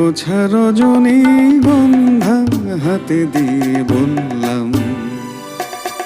গোছা রজনী গন্ধা হাতে দিয়ে বললাম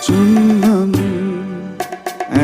চললাম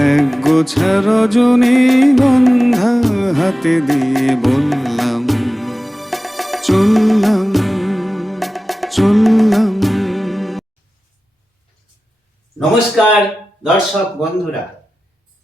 এক গোছা রজনী গন্ধা হাতে দিয়ে বললাম চললাম চললাম নমস্কার দর্শক বন্ধুরা,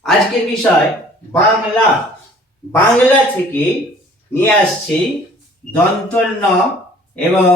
আজকের বিষয় বাংলা বাংলা থেকে নিয়ে আসছি দন্তন্য এবং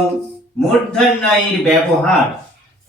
মূর্ধন্য এর ব্যবহার।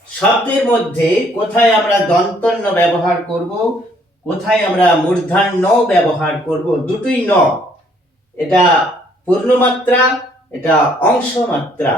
শব্দের মধ্যে কোথায় আমরা দন্তন্য ব্যবহার করব, কোথায় আমরা মূর্ধন্য ব্যবহার করব, দুটোই ন। এটা পূর্ণমাত্রা, এটা অংশমাত্রা।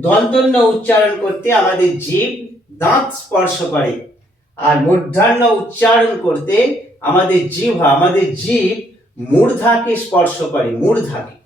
দন্তন্য উচ্চারণ করতে আমাদের জীব দাঁত স্পর্শ করে, আর মূর্ধন্য উচ্চারণ করতে আমাদের জিহ্বা, আমাদের জীব মূর্ধাকে স্পর্শ করে, মূর্ধাকে।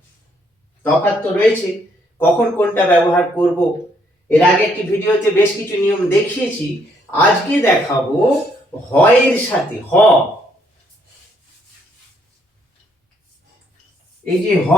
তফাৎ তো রয়েছে। কখন কোনটা ব্যবহার করব? এর আগে একটি ভিডিওতে বেশ কিছু নিয়ম দেখিয়েছি। আজকে দেখাবো হয়ের সাথে, হ। এই যে হ,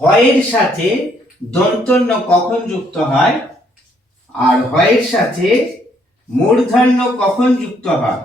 হয়ের সাথে দন্তন্য কখন যুক্ত হয়? আর হয়ের সাথে মূর্ধন্য কখন যুক্ত হয়?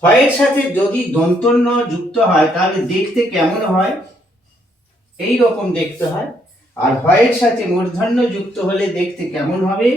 হয়ের সাথে যদি দন্তন্য যুক্ত হয়, তাহলে দেখতে কেমন হয়? এই রকম দেখতে হয়। আর হয়ের সাথে মূর্ধন্য যুক্ত হলে দেখতে কেমন হবে?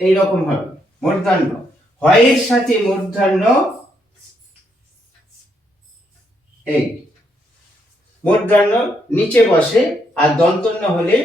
এই রকম হবে। মূর্ধন্য। হয়ের সাথে মূর্ধন্য এই। মূর্ধন্য নিচে বসে আর দন্তন্য হলে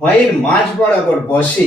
হয়ের মাঝ বরাবর বসে।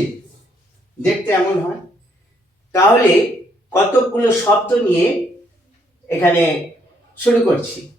দেখতে এমন হয়। তাহলে কতকগুলো শব্দ নিয়ে এখানে শুরু করছি।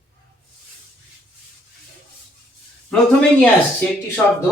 প্রথমে নিয়ে আসছে একটি শব্দ,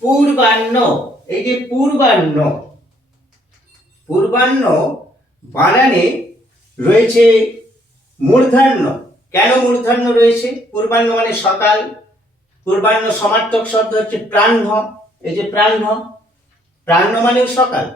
পূর্বাহ্ন। এই যে পূর্বাহ্ন পূর্বাহ্ন বানানে রয়েছে মূর্ধান্য কেন মূর্ধান্য রয়েছে? পূর্বাহ্ন মানে সকাল, পূর্বাহ্ন সমার্থক শব্দ হচ্ছে প্রাহ্ন। এই যে প্রাহ্ন প্রাহ্ন মানেও সকাল।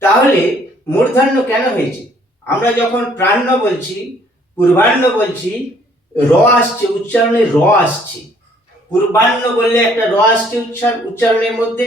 তাহলে মূর্ধান্য কেন হয়েছে? আমরা যখন প্রাহ্ন বলছি পূর্বাহ্ন বলছি, র আসছে, উচ্চারণে র আসছে। পূর্বাহ্ন বললে একটা র আসছে উচ্চার উচ্চারণের মধ্যে,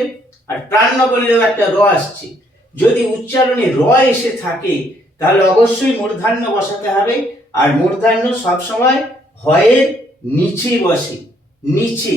আর প্রাহ্ন বললেও একটা র আসছে। যদি উচ্চারণে র এসে থাকে, তাহলে অবশ্যই মূর্ধান্য বসাতে হবে, আর মূর্ধান্য সবসময় হয়ের নিচে বসে, নিচে।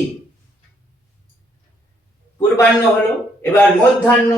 পূর্বাহ্ন হলো, এবার মধ্যাহ্ন।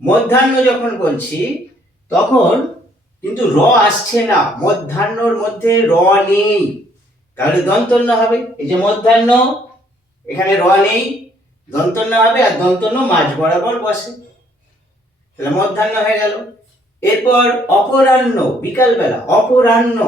মধ্যাহ্ন যখন বলছি, তখন কিন্তু র আসছে না, মধ্যাহ্নর মধ্যে র নেই। তাহলে দন্তন্য হবে? এই যে মধ্যাহ্ন, এখানে র নেই, দন্তন্য হবে আর দন্তন্য মাঝ বরাবর বসে। তাহলে মধ্যাহ্ন হয়ে গেল। এরপর অপরাহ্ন, বিকালবেলা অপরাহ্ন,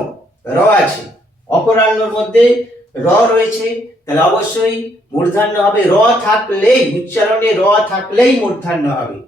র আছে। অপরাহ্নর মধ্যে র রয়েছে, তাহলে অবশ্যই মূর্ধান্য হবে। র থাকলেই, উচ্চারণে র থাকলেই মূর্ধান্য হবে।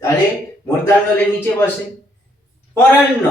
তাহলে মূর্ধান্য নিচে বসে। পরাহ্ন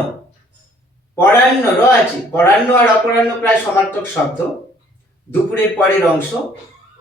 পরাহ্ন র আছে। পরাহ্ন আর অপরাহ্ন প্রায় সমার্থক শব্দ। দুপুরের পরের অংশ।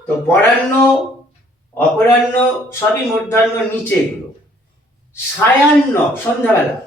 তো পরাহ্ন অপরাহ্ন সবই মূর্ধান্য নিচে এগুলো। সায়াহ্ন সন্ধ্যাবেলা।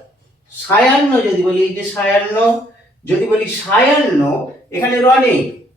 সায়ান্ন যদি বলি, এই যে সায়ান্ন, যদি বলি সায়ান্ন, এখানে র নেই।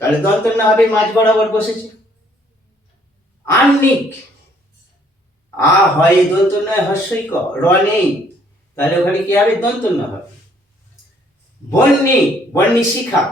তাহলে দন্তন্য হবে, মাঝ বরাবর বসেছে। আন্নিক আ হয় দন্তন্য হস্যই ক র নেই। তাহলে ওখানে কি হবে দন্তন্য হবে বন্যি বন্যি শিখা।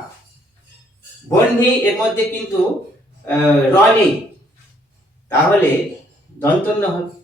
বন্যি এর মধ্যে কিন্তু র নেই তাহলে দন্তন্য হবে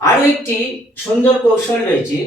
আরও একটি সুন্দর কৌশল রয়েছে।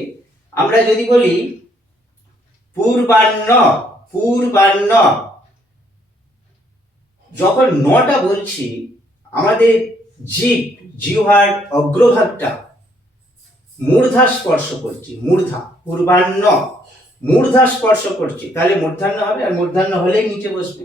আমরা যদি বলি, পূর্বাহ্ন পূর্বাহ্ন। যখন নটা বলছি, আমাদের জীব জিহ্বার অগ্রভাগটা মূর্ধা স্পর্শ করছি, মূর্ধা, পূর্বাহ্ন। মূর্ধা স্পর্শ করছি, তাহলে মূর্ধান্য হবে আর মূর্ধান্য হলেই নিচে বসবে।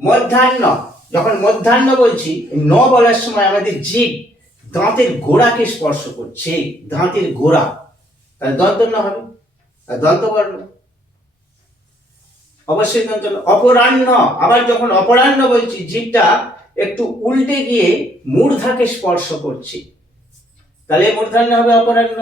মধ্যাহ্ন, যখন মধ্যাহ্ন বলছি, ন বলার সময় আমাদের জীব দাঁতের গোড়াকে স্পর্শ করছে, দাঁতের গোড়া। তাহলে দন্তন্য হবে, আর দন্ত বর্ণ অবশ্যই দন্তন্য। অপরাহ্ন, আবার যখন অপরাহ্ন বলছি জীবটা একটু উল্টে গিয়ে মূর্ধাকে স্পর্শ করছে। তাহলে মূর্ধান্য হবে অপরাহ্ন।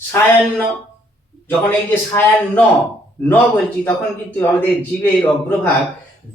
সায়ান্ন। যখন এই যে সায়ান্ন, ন বলছি, তখন কিন্তু আমাদের জীবের অগ্রভাগ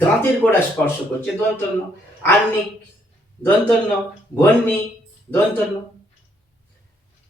দাঁতের গোড়া স্পর্শ করছে দন্তন্য আন্নিক দন্তন্য বন্যি দন্তন্য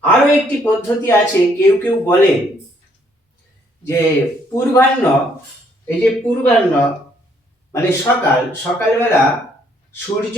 আরও একটি পদ্ধতি আছে, কেউ কেউ বলে যে পূর্বাহ্ন, এই যে পূর্বাহ্ন মানে সকাল, সকালবেলা সূর্য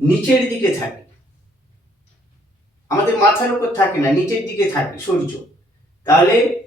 নিচের দিকে থাকে। আমাদের মাথার উপর থাকে না, নিচের দিকে থাকে সূর্য। তাহলে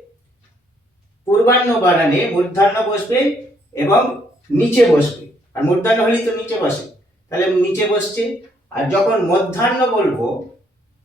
পূর্বাহ্ন বানানে মূর্ধান্য বসবে এবং নিচে বসবে। আর মূর্ধান্য হলেই তো নিচে বসে। তাহলে নিচে বসছে। আর যখন মধ্যাহ্ন বলব,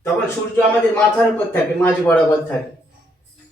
তখন সূর্য আমাদের মাথার উপর থাকে, মাঝ বরাবর থাকে।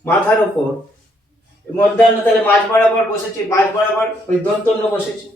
মাথার উপর। মধ্যাহ্ন তাহলে মাঝ বরাবর বসেছে, মাঝ বরাবর ওই দন্তন্য বসেছে।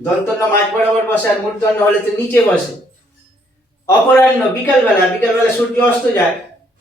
দন্তন্য মাঝ বরাবর বসে আর মূর্ধন্য হলে তো নিচে বসে। অপরাহ্ন, বিকালবেলা বিকালবেলা সূর্য অস্ত যায়,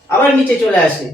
আবার নিচে চলে আসে।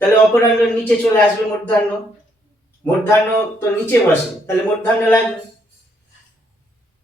তাহলে অপরাহ্ন নিচে চলে আসবে মূর্ধান্য মূর্ধান্য তো নিচে বসে, তাহলে মূর্ধান্য লাগবে।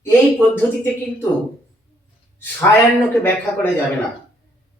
এই পদ্ধতিতে কিন্তু সায়ান্নকে ব্যাখ্যা করা যাবে না।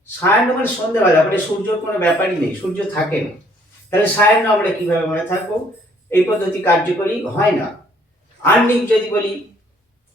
সায়ান্ন মানে সন্ধ্যেবেলা মানে সূর্যর কোনো ব্যাপারই নেই, সূর্য থাকে না। তাহলে সায়ান্ন আমরা কীভাবে মনে থাকব? এই পদ্ধতি কার্যকরী হয় না। আর্নিক যদি বলি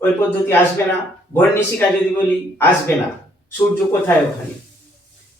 ওই পদ্ধতি আসবে না। বর্ণিশিকা যদি বলি, আসবে না। সূর্য কোথায় ওখানে?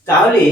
তাহলে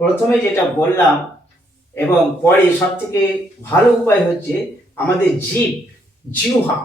প্রথমে যেটা বললাম, এবং পরে সব থেকে ভালো উপায় হচ্ছে আমাদের জীব, জিহ্বা,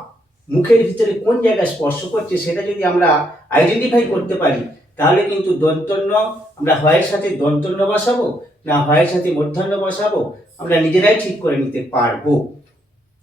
মুখের ভিতরে কোন জায়গায় স্পর্শ করছে সেটা যদি আমরা আইডেন্টিফাই করতে পারি, তাহলে কিন্তু দন্তন্য, আমরা হয়ের সাথে দন্তন্য বসাবো না হয়ের সাথে মধ্যাহ্ন বসাবো, আমরা নিজেরাই ঠিক করে নিতে পারব।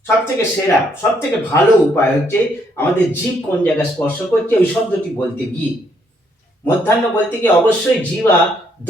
সব থেকে সেরা সব থেকে ভালো উপায় হচ্ছে আমাদের জীব কোন জায়গায় স্পর্শ করছে, ওই শব্দটি বলতে গিয়ে। মধ্যাহ্ন বলতে গিয়ে অবশ্যই জীবা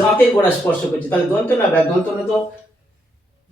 দাঁতের গোড়া স্পর্শ করছে। তাহলে দন্ত না দন্তন্য তো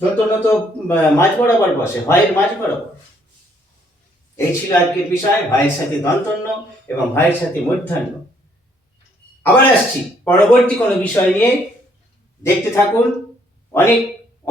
দন্তন্য তো মাঝ বরাবর বসে হয়ের মাঝ বরাবর। এই ছিল আজকের বিষয় ভয়ের সাথে দন্তন্য এবং ভয়ের সাথে মধ্যাহ্ন। আবার আসছি, পরবর্তী কোনো বিষয় নিয়ে। দেখতে থাকুন, অনেক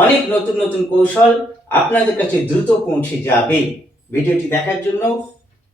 অনেক নতুন নতুন কৌশল আপনাদের কাছে দ্রুত পৌঁছে যাবে। ভিডিওটি দেখার জন্য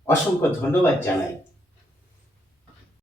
অসংখ্য ধন্যবাদ জানাই।